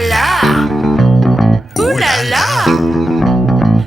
la! La!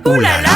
Ooh la la!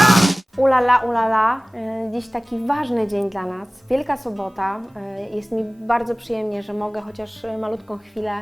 Ulala, ulala, e, dziś taki ważny dzień dla nas, Wielka Sobota. E, Jest mi bardzo przyjemnie, że mogę chociaż e, malutką chwilę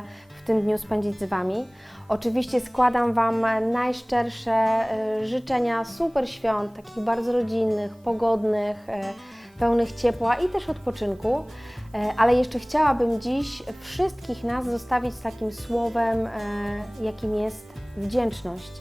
w tym dniu spędzić z Wami. Oczywiście składam Wam najszczersze życzenia super świąt, takich bardzo rodzinnych, pogodnych, pełnych ciepła i też odpoczynku. E, Ale jeszcze chciałabym dziś wszystkich nas zostawić z takim słowem, e, jakim jest wdzięczność.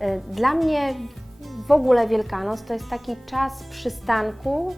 E, Dla mnie w ogóle Wielkanoc to jest taki czas przystanku,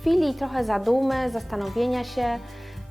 chwili trochę zadumy, zastanowienia się,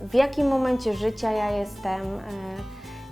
w jakim momencie życia ja jestem,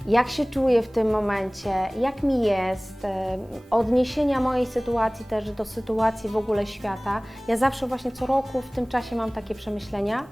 jak się czuję w tym momencie, jak mi jest, odniesienia mojej sytuacji też do sytuacji w ogóle świata. Ja zawsze właśnie co roku w tym czasie mam takie przemyślenia.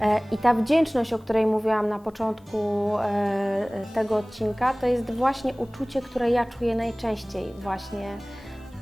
E, I ta wdzięczność, o której mówiłam na początku e, tego odcinka, to jest właśnie uczucie, które ja czuję najczęściej, właśnie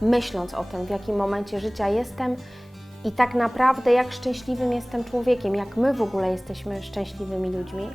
myśląc o tym, w jakim momencie życia jestem i tak naprawdę jak szczęśliwym jestem człowiekiem, jak my w ogóle jesteśmy szczęśliwymi ludźmi.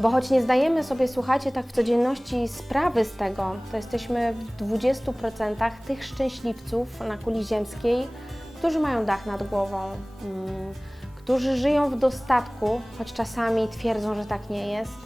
Bo choć nie zdajemy sobie, słuchajcie, tak w codzienności sprawy z tego, to jesteśmy w 20% tych szczęśliwców na kuli ziemskiej, którzy mają dach nad głową, mm, którzy żyją w dostatku, choć czasami twierdzą, że tak nie jest,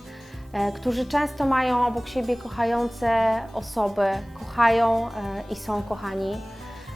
e, którzy często mają obok siebie kochające osoby, kochają e, i są kochani,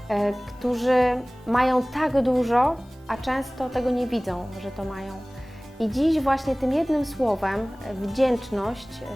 e, którzy mają tak dużo, a często tego nie widzą, że to mają. I dziś właśnie tym jednym słowem, e, wdzięczność, e,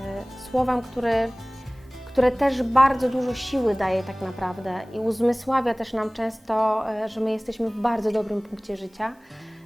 słowem, który, które też bardzo dużo siły daje tak naprawdę i uzmysławia też nam często, e, że my jesteśmy w bardzo dobrym punkcie życia.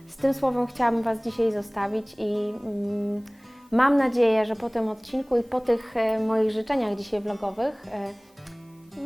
Z tym słowem chciałabym Was dzisiaj zostawić i mm, mam nadzieję, że po tym odcinku i po tych moich życzeniach dzisiaj vlogowych,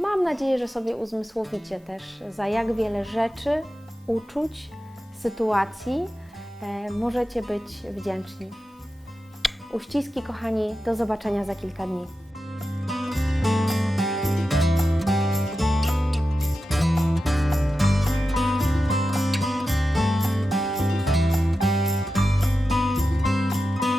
mam nadzieję, że sobie uzmysłowicie też, za jak wiele rzeczy, uczuć, sytuacji możecie być wdzięczni. Uściski, kochani, do zobaczenia za kilka dni.